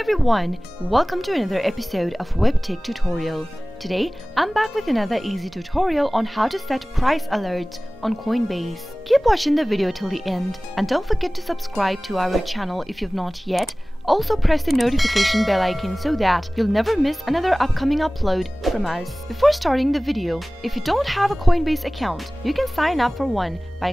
everyone, welcome to another episode of WebTech Tutorial. Today, I'm back with another easy tutorial on how to set price alerts on Coinbase. Keep watching the video till the end and don't forget to subscribe to our channel if you've not yet. Also press the notification bell icon so that you'll never miss another upcoming upload from us. Before starting the video, if you don't have a Coinbase account, you can sign up for one by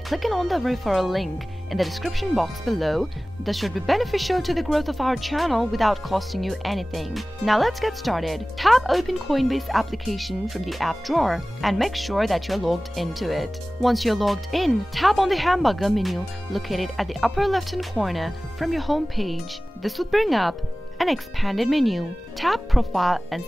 clicking on the referral link in the description box below. This should be beneficial to the growth of our channel without costing you anything. Now let's get started. Tap open Coinbase application from the app drawer and make sure that you're logged into it. Once you're logged in, tap on the hamburger menu located at the upper left hand corner from your home page. This will bring up an expanded menu. Tap Profile and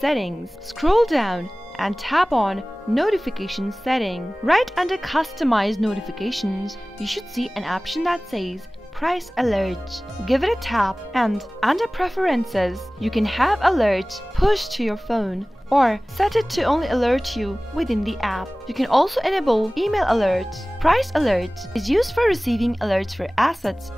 Settings. Scroll down and tap on Notification Setting. Right under Customize Notifications, you should see an option that says Price Alerts. Give it a tap and under Preferences, you can have alerts pushed to your phone or set it to only alert you within the app. You can also enable email alerts. Price alerts is used for receiving alerts for assets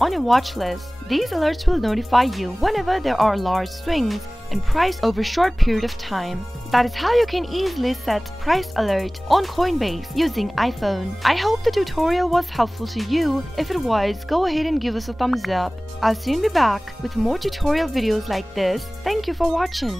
on your watch list. These alerts will notify you whenever there are large swings in price over a short period of time. That is how you can easily set price alert on Coinbase using iPhone. I hope the tutorial was helpful to you. If it was, go ahead and give us a thumbs up. I'll soon be back with more tutorial videos like this. Thank you for watching.